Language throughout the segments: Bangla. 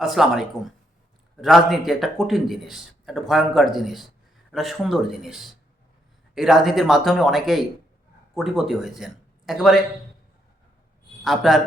আসসালামু আলাইকুম। রাজনীতি একটা কঠিন জিনিস, একটা ভয়ঙ্কর জিনিস, একটা সুন্দর জিনিস। এই রাজনীতির মাধ্যমে অনেকেই কোটিপতি হয়েছেন। একেবারে আপনার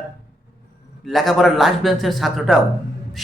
লেখাপড়ার লাস্ট বেঞ্চের ছাত্রটাও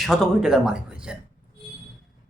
শত কোটি টাকার মালিক হয়েছেন।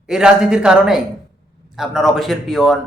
এই রাজনীতির কারণেই আপনার অফিসের পিয়ন,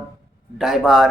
ড্রাইভার,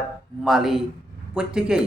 মালিক প্রত্যেকেই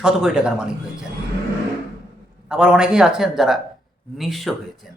শত কোটি টাকার মালিক হয়েছেন। আবার অনেকেই আছেন যারা নিঃস্ব হয়েছেন।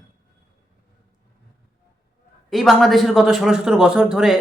এই বাংলাদেশের গত ষোলো সতেরো বছর ধরে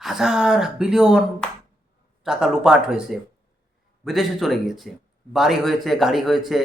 হাজার বিলিয়ন টাকা লুপাট হয়েছে। বিদেশে চলে গিয়েছে, বাড়ি হয়েছে, গাড়ি হয়েছে,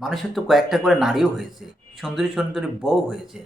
মানুষের তো কয়েকটা করে নারীও হয়েছে, সুন্দরী সুন্দরী বউ হয়েছে।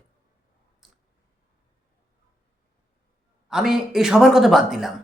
আমি এই সবার কথা বাদ দিলাম।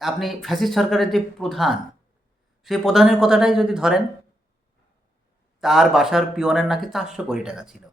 আপনি ফ্যাসিস্ট সরকারের যে প্রধান, সেই প্রধানের কথাটাই যদি ধরেন, তার বাসার পিয়নের নাকি চারশো কোটি টাকা ছিল।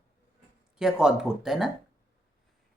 কি এক অদ্ভুত, তাই না?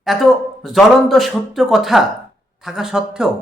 এত জ্বলন্ত সত্য কথা থাকা সত্ত্বেও,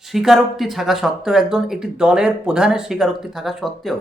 স্বীকারোক্তি থাকা সত্ত্বেও, একজন একটি দলের প্রধানের স্বীকারোক্তি থাকা সত্ত্বেও,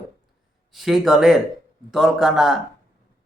সেই দলের দলকানা,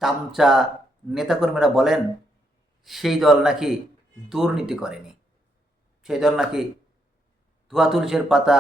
তামচা নেতাকর্মীরা বলেন, সেই দল নাকি দুর্নীতি করেনি। সেই দল নাকি ধোয়া তুলসের পাতা,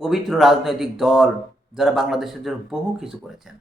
পবিত্র রাজনৈতিক দল যারা বাংলাদেশের জন্য বহু কিছু করেছেন।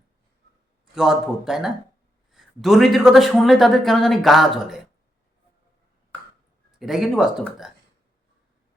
কি অদ্ভুত, তাই না? দুর্নীতির কথা শুনলে তাদের কেন জানি গা জ্বলে। এটাই কিন্তু বাস্তবতা।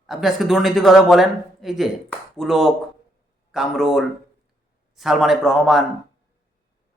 আপনি আজকে দুর্নীতির কথা বলেন, এই যে পুলক, কামরুল, সালমান রহমান,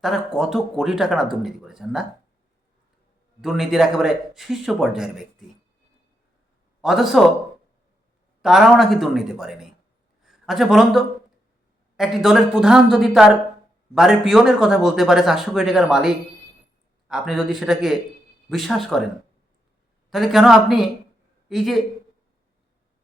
তারা কত কোটি টাকা না দুর্নীতি করেছেন না? দুর্নীতির একেবারে শীর্ষ পর্যায়ের ব্যক্তি। অথচ তারাও নাকি দুর্নীতি করেনি। আচ্ছা বলুন তো, একটি দলের প্রধান যদি তার বাড়ির পিয়নের কথা বলতে পারে, চারশো কোটি টাকার মালিক, আপনি যদি সেটাকে বিশ্বাস করেন তাহলে কেন আপনি এই যে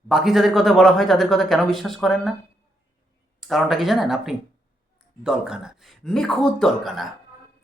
বাকি যাদের কথা বলা হয় তাদের কথা কেন বিশ্বাস করেন না? কারণটা কি জানেন আপনি? দলকানা নিখুঁত দলকানা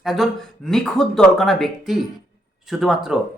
একজন নিখুঁত দলকানা ব্যক্তি শুধুমাত্র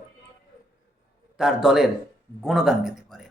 তার দলের গুণগান গেতে পারে।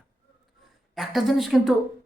একটা জিনিস কিন্তু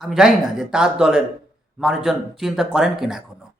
আমি জানি না যে তার দলের মানুষজন চিন্তা করেন কিনা এখনও।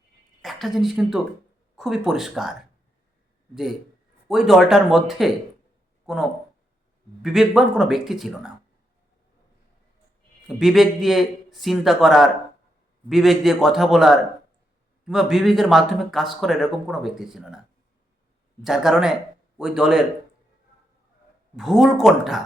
একটা জিনিস কিন্তু খুবই পরিষ্কার যে ওই দলটার মধ্যে কোনো বিবেকবান কোনো ব্যক্তি ছিল না। বিবেক দিয়ে চিন্তা করার, বিবেক দিয়ে কথা বলার কিংবা বিবেকের মাধ্যমে কাজ করার এরকম কোনো ব্যক্তি ছিল না। যার কারণে ওই দলের ভুল কোনটা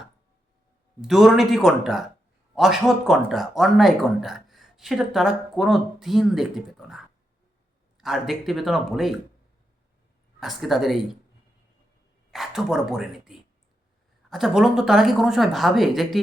দুর্নীতি কোনটা অসৎ কোনটা অন্যায় কোনটা সেটা তারা কোনো দিন দেখতে পেত না। আর দেখতে পেত না বলেই আজকে তাদের এই এত বড় পরিণতি। আচ্ছা বলুন তো, তারা কি কোনো সময় ভাবে যে একটি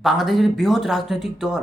বাংলাদেশের বৃহৎ রাজনৈতিক দল,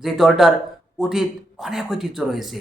যে দলটার অতীত অনেক ঐতিহ্য রয়েছে,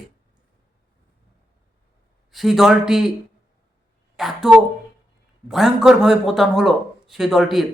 সেই দলটি এত ভয়ঙ্করভাবে পতন হলো সেই দলটির,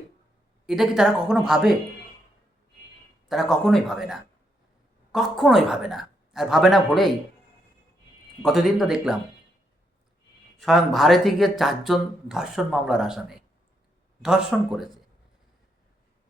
এটা কি তারা কখনো ভাবে? তারা কখনোই ভাবে না। কখনোই ভাবে না। আর ভাবে না বলেই গতদিন তো দেখলাম স্বয়ং ভারতে গিয়ে চারজন ধর্ষণ মামলার আসামে ধর্ষণ করেছে।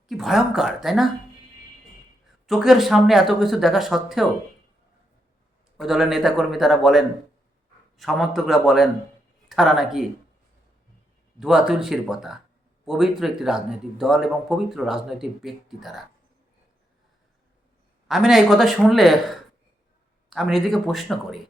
কি ভয়ঙ্কর, তাই না? চোখের সামনে এত কিছু দেখা সত্ত্বেও ওই দলের নেতাকর্মী তারা বলেন, সমর্থকরা বলেন, তারা নাকি ধোয়া তুলসীর পাতা। পবিত্র একটি রাজনৈতিক দল এবং পবিত্র রাজনৈতিক ব্যক্তি তারা। আমি না এই কথা শুনলে আমি নিজেকে প্রশ্ন করি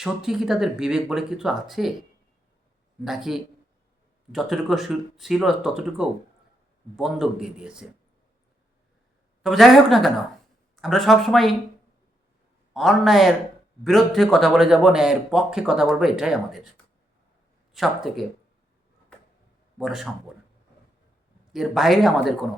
সত্যি কি তাদের বিবেক বলে কিছু আছে? নাকি যতটুকু ছিল ততটুকু বন্ধক দিয়ে দিয়েছে। তবে যাই হোক না কেন, আমরা সবসময় অন্যায়ের বিরুদ্ধে কথা বলে যাব, ন্যায়ের পক্ষে কথা বলব, এটাই আমাদের সব থেকে বড় সম্বল। এর বাইরে আমাদের কোনো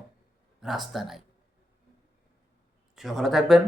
রাস্তা নাই। সে ভালো থাকবেন।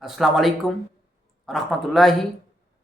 আসসালামু আলাইকুম। রহমতুল্লাহি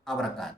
abracado.